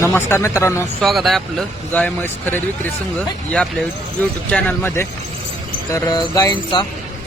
नमस्कार मित्रांनो स्वागत आहे आपलं गाय म्हैस खरेदी विक्री संघ या आपल्या यूट्यूब चॅनलमध्ये तर गायींचा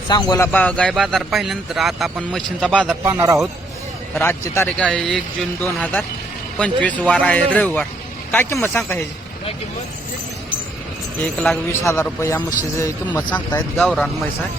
सांगोला बा गाय बाजार पाहिल्यानंतर आता आपण म्हशींचा बाजार पाहणार आहोत. तर आजची तारीख आहे एक जून दोन हजार पंचवीस वार आहे रविवार. काय किंमत सांगता ह्याची? एक लाख वीस हजार रुपये या म्हशीची किंमत सांगतायत. गावरान म्हैस आहे.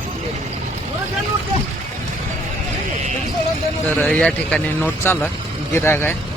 तर या ठिकाणी नोट चालू आहे. गिराग आहे.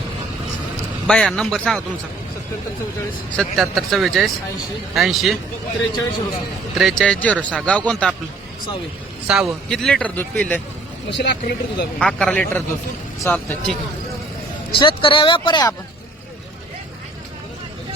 बाया नंबर सांगा तुमचा. सत्त्याहत्तर चौवेचाळीस सत्याहत्तर चव्वेचाळीस. ऐंशी. ऐंशी. त्रेचाळीस झिरो त्रेचाळीस झिरो सहा. गाव कोणतं आपलं? सहावे सहावं किती लिटर दूध पिलंय मशीला अकरा लिटर दूध आहे. अकरा लिटर दूध. चालतंय ठीक आहे. शेतकऱ्या व्यापार आहे आपण.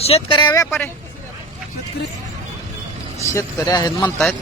शेतकऱ्या व्यापार आहे. शेतकरी. शेतकरी आहेत म्हणतायत.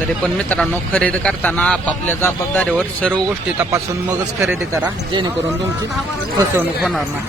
तरी पण मित्रांनो खरेदी करताना आपापल्या जबाबदारीवर सर्व गोष्टी तपासून मगच खरेदी करा जेणेकरून तुमची फसवणूक होणार नाही.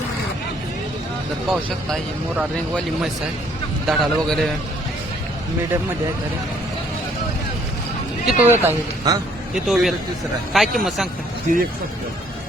तर पाहू शकता ही मोरा रिंगवाली म्हैस आहे. दाढाला वगैरे मीडियममध्ये आहे तरी. किती वेळ आहे? हा? किती वेळ? तिसरा काय किंमत सांगता?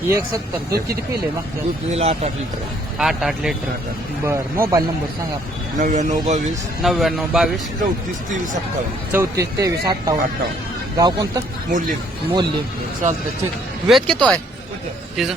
एक सत्तर. दूध किती पिले मागच्या? दूध दिला आठ आठ लिटर. आठ आठ लिटर. बर मोबाईल नंबर सांगा. नव्याण्णव बावीस. नव्याण्णव बावीस. चौतीस तेवीस अठ्ठावन्न चौतीस तेवीस अठ्ठावन्न. अठ्ठावन्न. गाव कोणतं? मूल्य मोल्ली चालतं ठीक. वेद किती आहे? तिचं?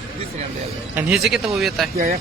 आणि हिचं किती वेत आहे?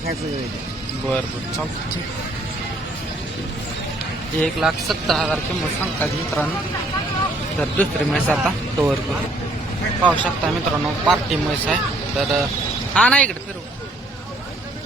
बर बर. चालतं ठीक. एक लाख सत्तर हजार किंमत सांगतात मित्रांनो. तर दुसरी म्हैस आता करू. पाहू शकता मित्रांनो पार्टी म्हैस आहे. तर हा ना इकडे. फिरू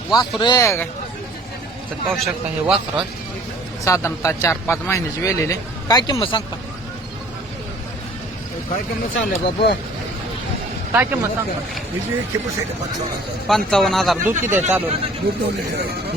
वासरू आहे काय तर पाहू शकता हे वासरू आहे साधारणतः चार पाच महिन्याचे वेलेले. काय किंमत सांगता? काय किंमत चाललंय बाबा? काय किंमत सांगता? पंचावन्न हजार. दूध किती आहे चालू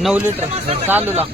नऊ लिटर. चालू ला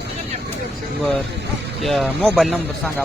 बर मोबाईल नंबर सांगा.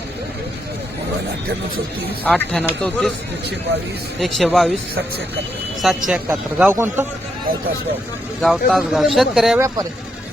मोबाईल अठ्ठ्याण्णव चौतीस. अठ्ठ्याण्णव चौतीस. एकशे बावीस एकशे बावीस सातशे एकाहत्तर. सातशे एकाहत्तर. गाव कोणतं? गाव तासगाव. गाव तासगाव. शेतकरी आहे, व्यापारी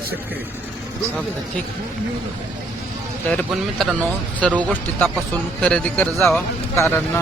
शेतकरी. चालतं ठीक तरी पण मित्रांनो सर्व गोष्टी तपासून खरेदी करत जावा. कारण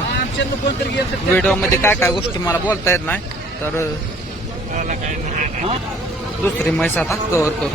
व्हिडिओमध्ये काय काय गोष्टी मला बोलता येत नाही. तर दुसरी म्हैस आता कव्हर करू.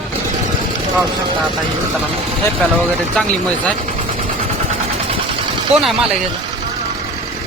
पाहू शकता आता ही मित्रांनो. हेप्याला वगैरे चांगली म्हैस आहे. कोण आहे मला घ्यायला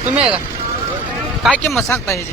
तुम्ही आहे का? काय किंमत सांगता ह्याची?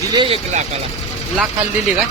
दिले एक लाखाला. लाखाला दिली काय?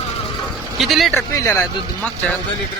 किती लिटर पिलेला आहे दूध मागच्या चौदा लिटर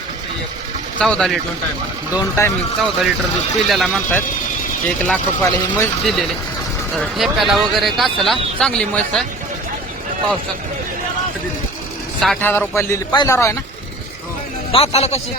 चौदा लिटर. दोन टायमाला दोन टायमिंग चौदा लिटर दूध पिल्याला म्हणतायत एक लाख रुपयाला ही म्हैस दिलेली. तर ठेप्याला वगैरे काचला चांगली म्हैस आहे. पाहू शकता. साठ हजार रुपयाला दिली. पहिला रॉय ना? दाताला कशी?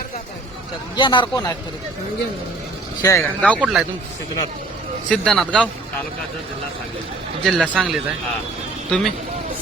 घेणार कोण आहे तरी? हे आहे का गाव कुठला आहे तुमचं? सिद्धनाथ. गाव? तालुका जिल्हा सांगली. जिल्हा सांगलीच आहे. तुम्ही?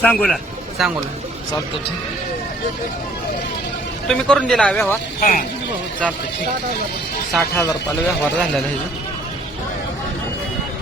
सांगोला. सांगोला. चालतो ठीक. तुम्ही करून दिला व्यवहार? हा. चालतं ठीक. साठ हजार रुपयाला व्यवहार झालेला आहे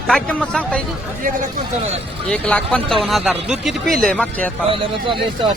काय किंमत सांगता याची एक लाख पंचावन्न एक लाख पंचावन्न हजार. दूध किती पिलंय मागच्या यात?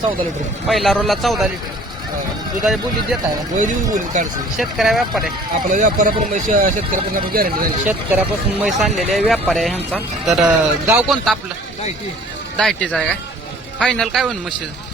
चौदा लिटर. पहिला रोला चौदा लिटर. दुधाची बोली देत आहे वय देऊन बोलून शेतकऱ्या व्यापार आहे. आपला व्यापार पण शेतकऱ्यापासून आपण गॅरंटी झाली. शेतकऱ्यापासून म्हैस आणलेले व्यापार आहे ह्यांचा. तर अं, गाव कोणतं आपलं? दायटीच आहे काय? फायनल काय होईल म्हशीचं?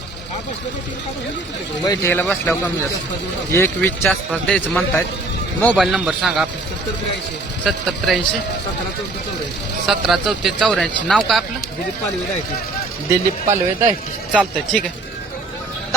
बैठकीला बसल्यावर कमी जास्त. एक वीसच्या आसपास द्यायचं म्हणतायत. मोबाईल नंबर सांगा आपलं. सत्तर त्र्याऐंशी. सत्तर त्र्याऐंशी सतरा चौदा चौऱ्याऐंशी सतरा चौतीस चौऱ्याऐंशी. नाव काय आपलं? दिलीप पालवी राहायची दिलीप पालवे दायटी. चालतंय ठीक आहे.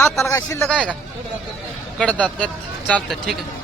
दाताला काय शिल्लक आहे का? कडदात कर चालतंय ठीक आहे.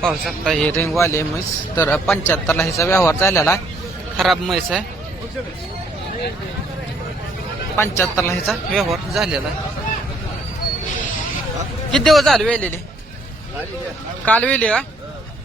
पाहू शकता हे रिंगवाले म्हैस. तर पंच्याहत्तरला ह्याचा व्यवहार झालेला आहे. खराब म्हैस आहे. पंच्याहत्तरला ह्याचा व्यवहार झालेला आहे. किती दिवस झाले वेलेले? काल वेले का?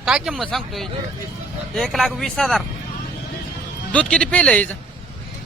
काय किंमत सांगतोय? एक लाख वीस हजार. दूध किती पिलं हिचं?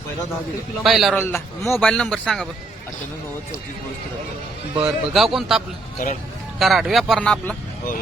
पहिला दहा पहिला रोलला मोबाईल नंबर सांगा बरं. अठ्ठ्याण्णव नव्वद चौतीस बर बर. गाव कोणतं आपलं? कराड. कराड. व्यापार ना आपला? हो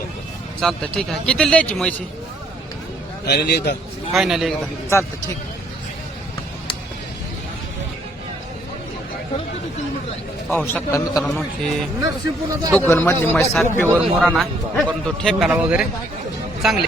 चालतं ठीक आहे. किती द्यायची म्हैशी? फायनल एकदा. फायनल एकदा. चालतं ठीक. पाहू शकता मित्रांनो हे डुग्गल मधली म्हैस आहे. प्युअर मोराना परंतु ठेप्याला वगैरे चांगले.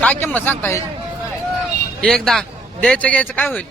काय किंमत सांगता ह्याची एकदा द्यायचं घ्यायचं काय होईल?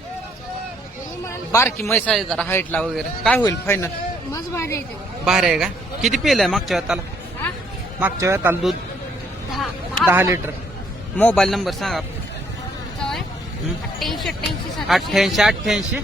बारकी म्हैस आहे जरा हाईटला वगैरे. काय होईल फायनल. बाहेर आहे का? किती पिलंय मागच्या वेळाला? मागच्या वेळाला दूध? दहा लिटर मोबाईल नंबर सांगा? अठ्ठ्याऐंशी अठ्ठ्याऐंशी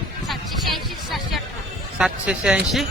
सातशे. शहाऐंशी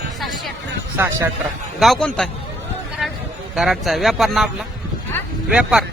सहाशे अठरा. गाव कोणतं आहे? कराड कराडचा आहे. व्यापार ना आपला? व्यापार.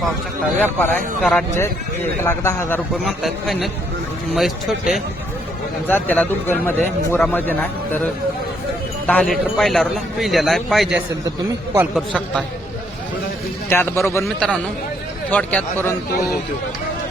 पाहू शकता व्यापार आहे? कराडचे एक लाख दहा हजार रुपये म्हणतात फायनल. म्हैस छोटे जात्याला दुग्गलमध्ये मुरामध्ये नाही तर दहा लिटर पाहिल्यावरला पिलेला आहे. पाहिजे असेल तर तुम्ही कॉल करू शकता. त्याचबरोबर मित्रांनो थोडक्यात परंतु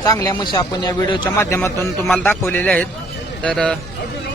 चांगल्या म्हशी आपण या व्हिडिओच्या माध्यमातून तुम्हाला दाखवलेल्या आहेत. तर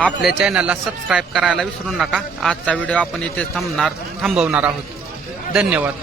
आपल्या चॅनलला सबस्क्राईब करायला विसरू नका. आजचा व्हिडिओ आपण इथे थांबणार थांबवणार आहोत. धन्यवाद.